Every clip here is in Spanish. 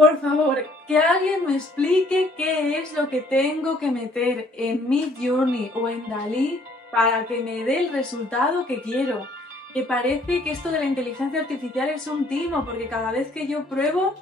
Por favor, que alguien me explique qué es lo que tengo que meter en mi Journey o en Dalí para que me dé el resultado que quiero. Que parece que esto de la inteligencia artificial es un timo, porque cada vez que yo pruebo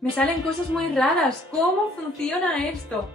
me salen cosas muy raras. ¿Cómo funciona esto?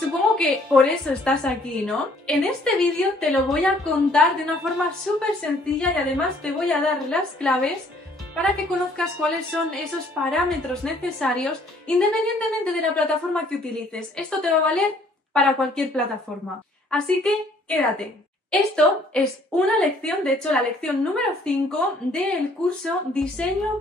Supongo que por eso estás aquí, ¿no? En este vídeo te lo voy a contar de una forma súper sencilla y además te voy a dar las claves para que conozcas cuáles son esos parámetros necesarios independientemente de la plataforma que utilices. Esto te va a valer para cualquier plataforma. Así que quédate. Esto es una lección, de hecho la lección número 5 del curso Diseño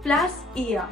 Plus IA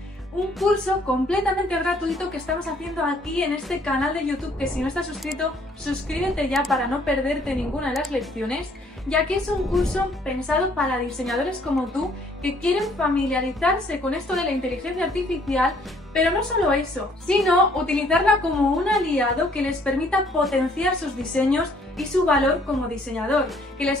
un curso completamente gratuito que estamos haciendo aquí en este canal de YouTube, que si no estás suscrito, suscríbete ya para no perderte ninguna de las lecciones, ya que es un curso pensado para diseñadores como tú que quieren familiarizarse con esto de la inteligencia artificial, pero no solo eso, sino utilizarla como un aliado que les permita potenciar sus diseños y su valor como diseñador, que les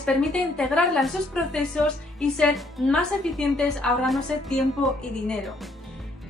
permite integrarla en sus procesos y ser más eficientes ahorrándose tiempo y dinero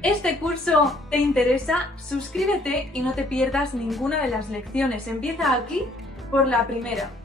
este curso te interesa, suscríbete y no te pierdas ninguna de las lecciones. Empieza aquí por la primera.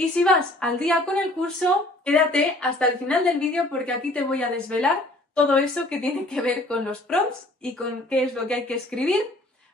Y si vas al día con el curso, quédate hasta el final del vídeo porque aquí te voy a desvelar todo eso que tiene que ver con los prompts y con qué es lo que hay que escribir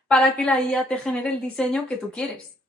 para que la IA te genere el diseño que tú quieres.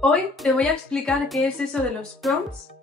Hoy te voy a explicar qué es eso de los prompts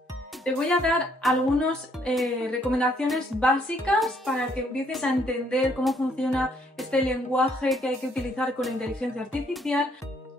te voy a dar algunas eh, recomendaciones básicas para que empieces a entender cómo funciona este lenguaje que hay que utilizar con la inteligencia artificial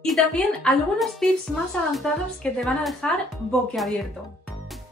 y también algunos tips más avanzados que te van a dejar boquiabierto.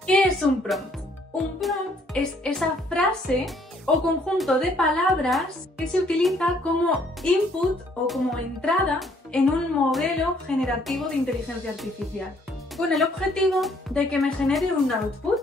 ¿Qué es un prompt? Un prompt es esa frase o conjunto de palabras que se utiliza como input o como entrada en un modelo generativo de inteligencia artificial con el objetivo de que me genere un output,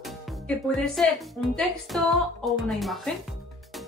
que puede ser un texto o una imagen.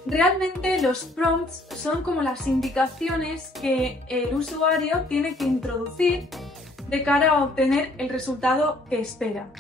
Realmente los prompts son como las indicaciones que el usuario tiene que introducir de cara a obtener el resultado que espera.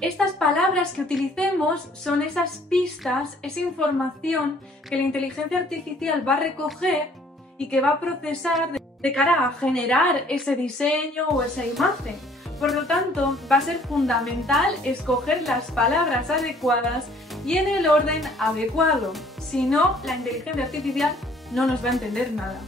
Estas palabras que utilicemos son esas pistas, esa información que la inteligencia artificial va a recoger y que va a procesar de cara a generar ese diseño o esa imagen. Por lo tanto, va a ser fundamental escoger las palabras adecuadas y en el orden adecuado. Si no, la inteligencia artificial no nos va a entender nada.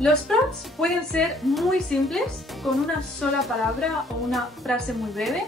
Los prompts pueden ser muy simples, con una sola palabra o una frase muy breve,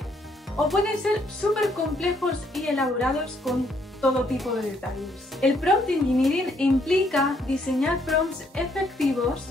o pueden ser súper complejos y elaborados con todo tipo de detalles. El prompt engineering implica diseñar prompts efectivos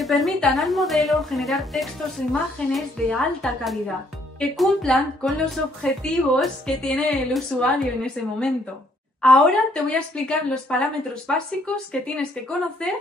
que permitan al modelo generar textos e imágenes de alta calidad, que cumplan con los objetivos que tiene el usuario en ese momento. Ahora te voy a explicar los parámetros básicos que tienes que conocer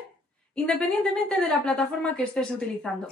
independientemente de la plataforma que estés utilizando.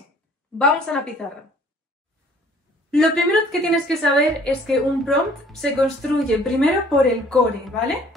Vamos a la pizarra. Lo primero que tienes que saber es que un prompt se construye primero por el core, ¿vale?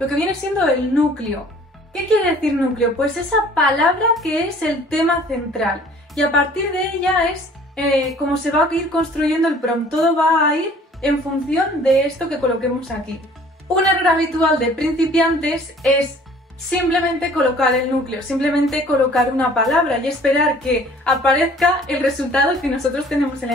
lo que viene siendo el núcleo, ¿Qué quiere decir núcleo? Pues esa palabra que es el tema central y a partir de ella es eh, como se va a ir construyendo el prompt. Todo va a ir en función de esto que coloquemos aquí. Un error habitual de principiantes es simplemente colocar el núcleo, simplemente colocar una palabra y esperar que aparezca el resultado que nosotros tenemos en la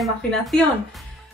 imaginación.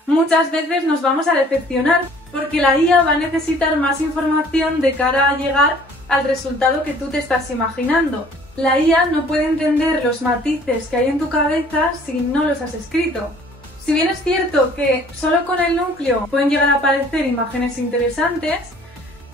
Muchas veces nos vamos a decepcionar porque la IA va a necesitar más información de cara a llegar al resultado que tú te estás imaginando. La IA no puede entender los matices que hay en tu cabeza si no los has escrito. Si bien es cierto que solo con el núcleo pueden llegar a aparecer imágenes interesantes,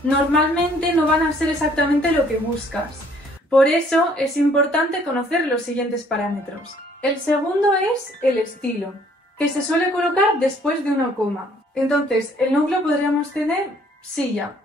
normalmente no van a ser exactamente lo que buscas. Por eso es importante conocer los siguientes parámetros. El segundo es el estilo, que se suele colocar después de una coma. Entonces, el núcleo podríamos tener silla,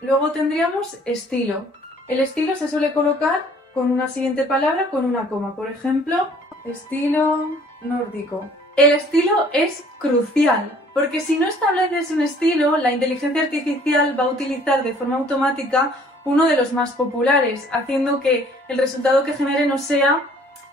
Luego tendríamos estilo. El estilo se suele colocar con una siguiente palabra con una coma. Por ejemplo, estilo nórdico. El estilo es crucial, porque si no estableces un estilo, la inteligencia artificial va a utilizar de forma automática uno de los más populares, haciendo que el resultado que genere no sea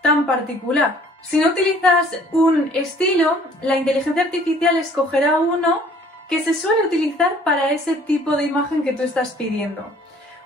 tan particular. Si no utilizas un estilo, la inteligencia artificial escogerá uno que se suele utilizar para ese tipo de imagen que tú estás pidiendo.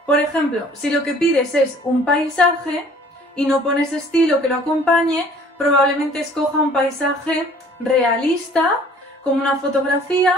Por ejemplo, si lo que pides es un paisaje y no pones estilo que lo acompañe, probablemente escoja un paisaje realista, como una fotografía,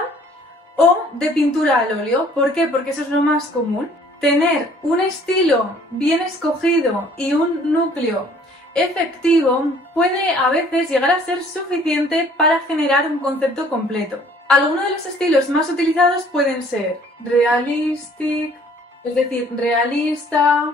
o de pintura al óleo. ¿Por qué? Porque eso es lo más común. Tener un estilo bien escogido y un núcleo efectivo puede a veces llegar a ser suficiente para generar un concepto completo. Algunos de los estilos más utilizados pueden ser realistic, es decir, realista,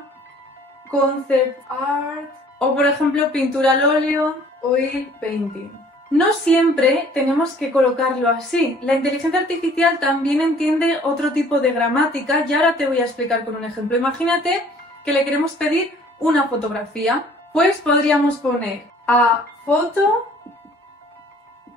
concept art o por ejemplo pintura al óleo, oil painting. No siempre tenemos que colocarlo así. La inteligencia artificial también entiende otro tipo de gramática y ahora te voy a explicar con un ejemplo. Imagínate que le queremos pedir una fotografía. Pues podríamos poner a foto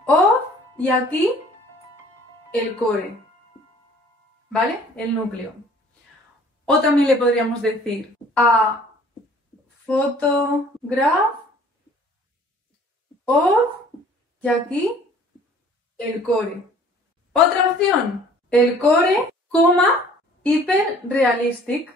o y aquí el core, ¿vale? El núcleo. O también le podríamos decir a photograph o y aquí el core. Otra opción, el core, coma, hiper realistic.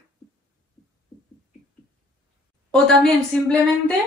O también simplemente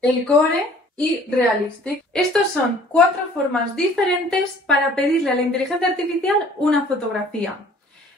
el core y realistic. Estos son cuatro formas diferentes para pedirle a la inteligencia artificial una fotografía.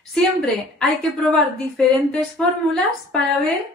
Siempre hay que probar diferentes fórmulas para ver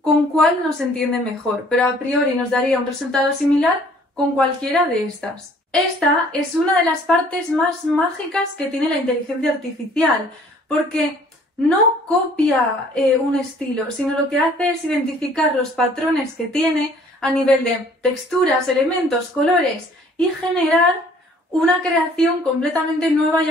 con cuál nos entiende mejor, pero a priori nos daría un resultado similar con cualquiera de estas. Esta es una de las partes más mágicas que tiene la inteligencia artificial, porque no copia eh, un estilo, sino lo que hace es identificar los patrones que tiene a nivel de texturas, elementos, colores y generar una creación completamente nueva y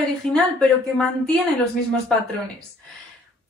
original, pero que mantiene los mismos patrones.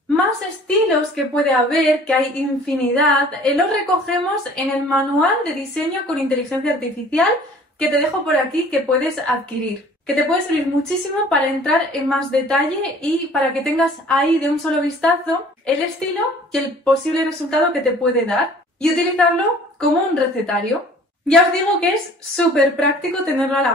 Más estilos que puede haber, que hay infinidad, eh, los recogemos en el manual de diseño con inteligencia artificial que te dejo por aquí que puedes adquirir. Que te puede servir muchísimo para entrar en más detalle y para que tengas ahí de un solo vistazo el estilo y el posible resultado que te puede dar y utilizarlo como un recetario. Ya os digo que es súper práctico tenerlo a la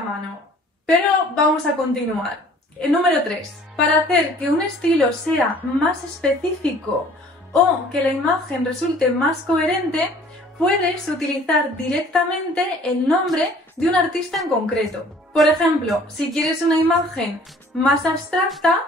mano, pero vamos a continuar. El número 3. Para hacer que un estilo sea más específico o que la imagen resulte más coherente, puedes utilizar directamente el nombre de un artista en concreto. Por ejemplo, si quieres una imagen más abstracta,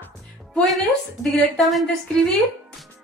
puedes directamente escribir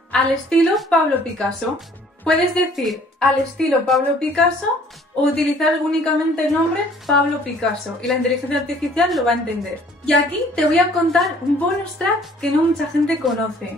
al estilo Pablo Picasso. Puedes decir al estilo Pablo Picasso o utilizar únicamente el nombre Pablo Picasso y la inteligencia artificial lo va a entender. Y aquí te voy a contar un bonus track que no mucha gente conoce.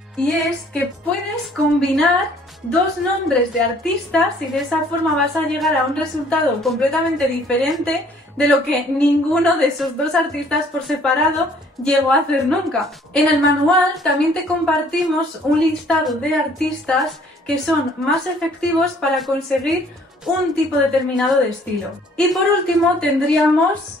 Y es que puedes combinar dos nombres de artistas y de esa forma vas a llegar a un resultado completamente diferente de lo que ninguno de esos dos artistas por separado llegó a hacer nunca. En el manual también te compartimos un listado de artistas que son más efectivos para conseguir un tipo determinado de estilo. Y por último tendríamos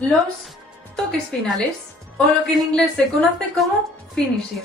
los toques finales, o lo que en inglés se conoce como finishing.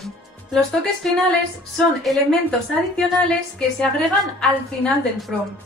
Los toques finales son elementos adicionales que se agregan al final del prompt,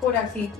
por aquí,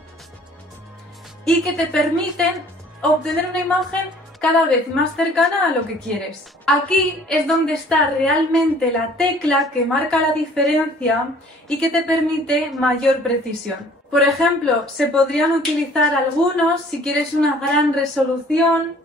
y que te permiten obtener una imagen cada vez más cercana a lo que quieres. Aquí es donde está realmente la tecla que marca la diferencia y que te permite mayor precisión. Por ejemplo, se podrían utilizar algunos si quieres una gran resolución,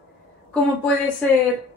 como puede ser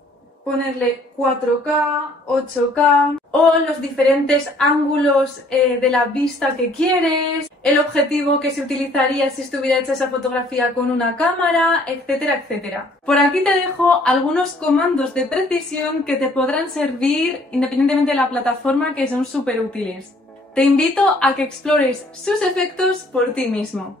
ponerle 4K, 8K o los diferentes ángulos eh, de la vista que quieres, el objetivo que se utilizaría si estuviera hecha esa fotografía con una cámara, etcétera, etcétera. Por aquí te dejo algunos comandos de precisión que te podrán servir independientemente de la plataforma que son súper útiles. Te invito a que explores sus efectos por ti mismo.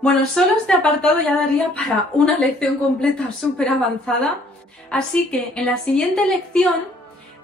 Bueno, solo este apartado ya daría para una lección completa súper avanzada, Así que en la siguiente lección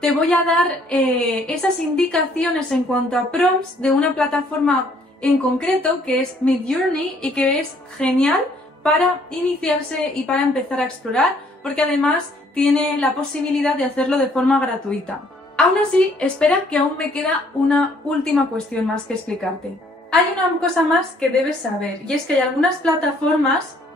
te voy a dar eh, esas indicaciones en cuanto a prompts de una plataforma en concreto que es Midjourney y que es genial para iniciarse y para empezar a explorar porque además tiene la posibilidad de hacerlo de forma gratuita. Aún así, espera que aún me queda una última cuestión más que explicarte. Hay una cosa más que debes saber y es que hay algunas plataformas,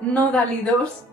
no DALI 2,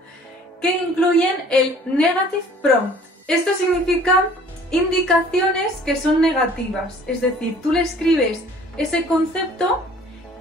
que incluyen el negative prompt. Esto significa indicaciones que son negativas, es decir, tú le escribes ese concepto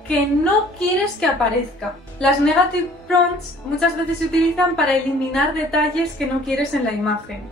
que no quieres que aparezca. Las negative prompts muchas veces se utilizan para eliminar detalles que no quieres en la imagen.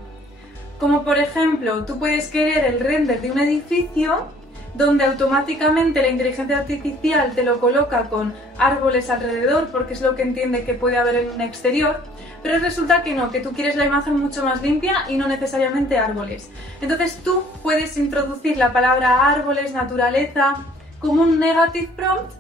Como por ejemplo, tú puedes querer el render de un edificio donde automáticamente la inteligencia artificial te lo coloca con árboles alrededor porque es lo que entiende que puede haber en un exterior, pero resulta que no, que tú quieres la imagen mucho más limpia y no necesariamente árboles. Entonces tú puedes introducir la palabra árboles, naturaleza, como un negative prompt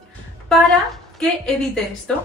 para que evite esto.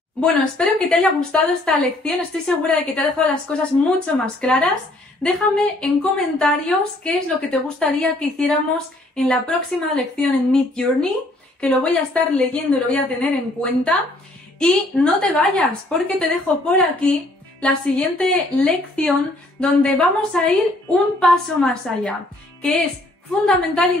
Bueno, espero que te haya gustado esta lección, estoy segura de que te ha dejado las cosas mucho más claras. Déjame en comentarios qué es lo que te gustaría que hiciéramos en la próxima lección en Mid Journey, que lo voy a estar leyendo y lo voy a tener en cuenta. Y no te vayas, porque te dejo por aquí la siguiente lección donde vamos a ir un paso más allá, que es fundamental y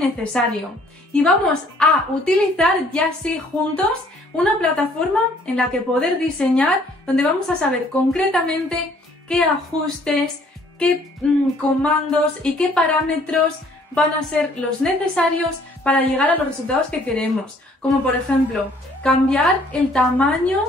necesario. Y vamos a utilizar ya sí juntos una plataforma en la que poder diseñar, donde vamos a saber concretamente qué ajustes, qué mm, comandos y qué parámetros van a ser los necesarios para llegar a los resultados que queremos. Como por ejemplo, cambiar el tamaño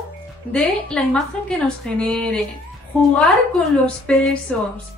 de la imagen que nos genere, jugar con los pesos,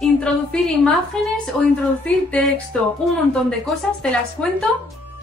introducir imágenes o introducir texto, un montón de cosas, te las cuento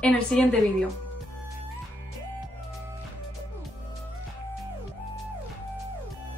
en el siguiente vídeo.